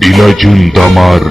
İlacın damar,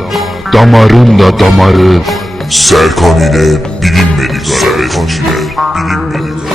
damarın da damarı. Serkan ile bilinmedik arabesk ile bilinmedik arabesk.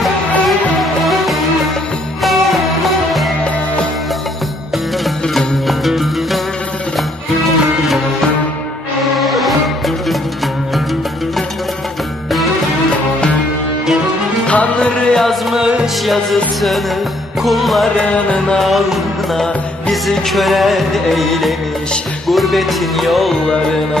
Tanrı yazmış yazısını kullarının alnına Bizi köle eylemiş gurbetin yollarına.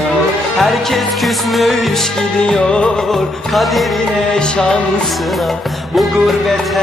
Herkes küsmüş gidiyor kaderine şansına. Bu gurbet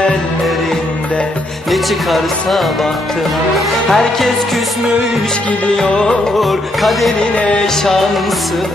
ellerinde ne çıkarsa bahtına Herkes küsmüş gidiyor kaderine şansına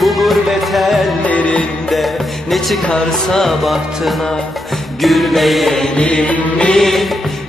Bu gurbet ellerinde ne çıkarsa bahtına Gülmeyelim mi,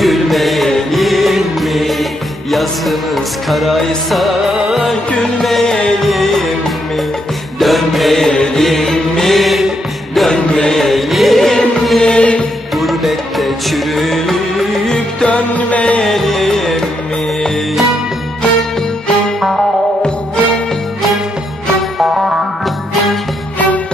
gülmeyelim mi? Yazımız karaysa gülmeyelim mi? Dönmeyelim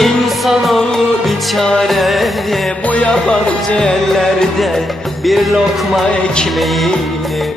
İnsanoğlu biçare bu yabancı ellerde Bir lokma ekmeğini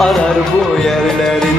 arar bu yerlerde.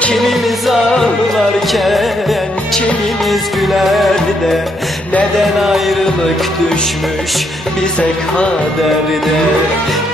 Kimimiz ağlarken kimimiz güler de Neden ayrılık düşmüş bize kaderde?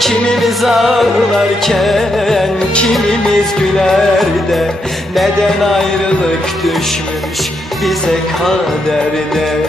Kimimiz ağlarken kimimiz güler de neden ayrılık düşmüş bize kaderde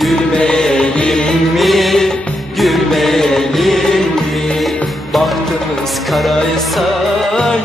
Gülmeyelim mi, gülmeyelim mi? Bahtımız karaysa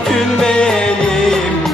gülmeyelim mi?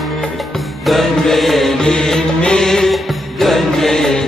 Dönmeyelim mi, dönmeyelim mi?